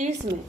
तीस मे.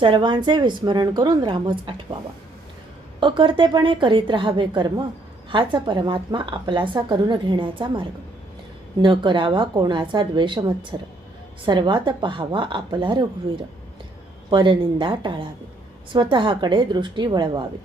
सर्वांचे विस्मरण करून रामच आठवावा. अकर्तेपणे करीत राहावे कर्म हाच परमात्मा आपलासा करून घेण्याचा मार्ग. न करावा कोणाचा द्वेष मत्सर सर्वात पहावा आपला रघुवीर. परनिंदा टाळावी स्वतःकडे दृष्टी वळवावी.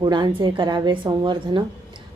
गुणांचे करावे संवर्धन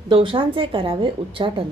दोषांचे करावे उच्चाटन.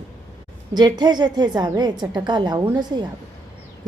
जेथे जेथे जावे चटका लावूनच यावे.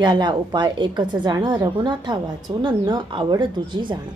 याला उपाय एकच जाणं रघुनाथा वाचून न आवड दुजी जाणं.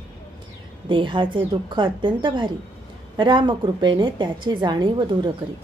देहाचे दुःख अत्यंत भारी. रामकृपेने त्याची जाणीव दूर करी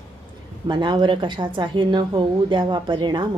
मनावर कशाचाही न होऊ द्यावा परिणाम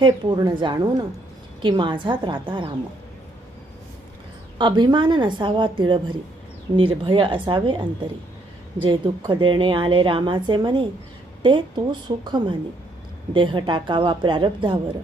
हे पूर्ण जाणून की माझा त्राता राम. अभिमान नसावा तिळभरी निर्भय असावे अंतरी. जे दुःख देणे आले रामाचे मनी ते तू सुख माने. देह टाकावा प्रारब्धावर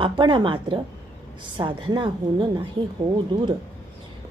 आपण मात्र साधनाहून नाही होऊ दूर.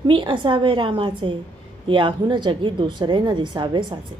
मी असावे रामाचे याहून जगी दुसरे न दिसावे साचे.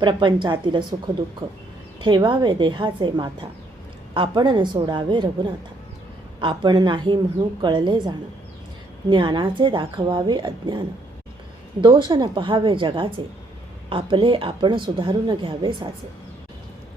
प्रपंचातील सुखदुःख ठेवावे देहाचे माथा. आपण न सोडावे रघुनाथा. आपण नाही म्हणू कळले जाणं. ज्ञानाचे दाखवावे अज्ञान. दोष न पहावे जगाचे. आपले आपण सुधारून घ्यावे साचे.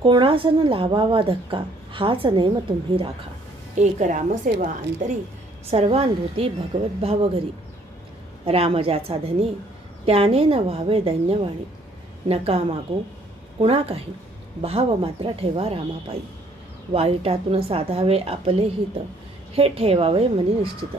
कोणासन लावावा धक्का हाच नेम तुम्ही राखा. एक रामसेवा अंतरी सर्वानुभूती भगवत घरी राम ज्याचा धनी त्याने न व्हावे दैन्यवाणी नका मागू कुणा काही भाव मात्र ठेवा रामापायी. वाईटातून साधावे आपले हित हे ठेवावे मनी निश्चित.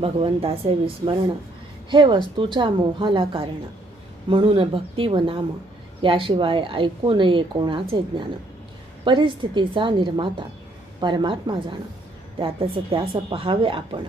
भगवंताचे विस्मरण हे वस्तूच्या मोहाला कारण. म्हणून भक्ती व नाम याशिवाय ऐकू नये कोणाचे ज्ञान. परिस्थितीचा निर्माता परमात्मा जाणं. त्यातच त्यास पहावे आपण.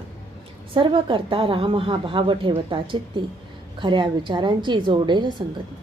सर्व करता राम हा भाव ठेवता चित्ती खऱ्या विचारांची जोडेल संगती.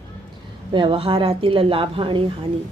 व्यवहारातील लाभ आणि हानी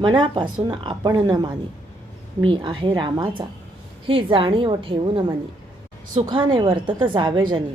मनापासून आपण न माने. मी आहे रामाचा ही जाणीव ठेवून मनी. सुखाने वर्तत जावे जनी.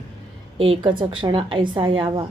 एकच क्षण ऐसा यावा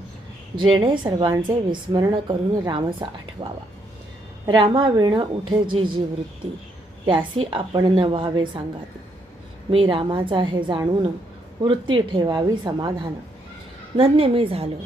जेणे सर्वांचे विस्मरण करून रामचा आठवावा. रामाविण उठे जी जी वृत्ती त्यासी आपण न व्हावे सांगाती मी रामाचा हे जाणून वृत्ती ठेवावी समाधान. धन्य मी झालो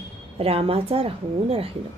रामाचा राहून राहिलो.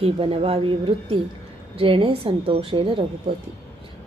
ही बनवावी वृत्ती जेणे संतोषेल रघुपती.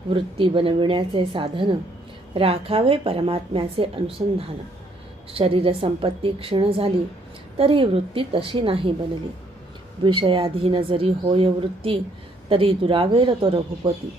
वृत्ती बनविण्याचे साधन राखावे परमात्म्याचे अनुसंधान. शरीर संपत्ती क्षीण झाली तरी वृत्ती तशी नाही बनली. विषयाधीन जरी होय वृत्ती तरी दुरावेल तो रघुपती.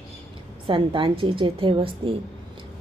संतांची जेथे वस्ती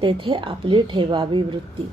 तेथे आपली ठेवावी वृत्ती.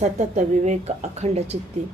सतत विवेक अखंड चित्ती.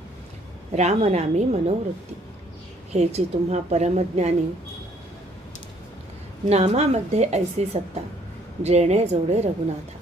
रामनामी मनोवृत्ती. हेची तुम्हा परमज्ञानी. नामामध्ये ऐसी सत्ता जेणे जोडे रघुनाथा.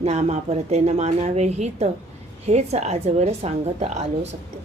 नामा परते न मानावे हित हेच आजवर सांगत आलो सत्य.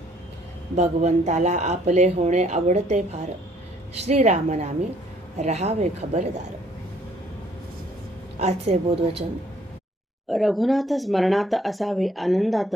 भगवंताला आपले होणे आवडते फार. श्रीरामनामी रहावे खबरदार. आजचे बोधवचन. रघुनाथ स्मरणात असावे आनंदात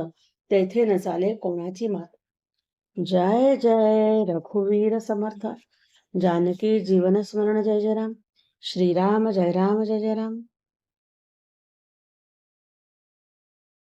तेथे न चाले कोणाची मात. जय जय रघुवीर समर्थ जानकी जीवन स्मरण जय जय राम. श्रीराम जय राम जय जय राम.